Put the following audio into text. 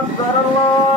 أكبر الله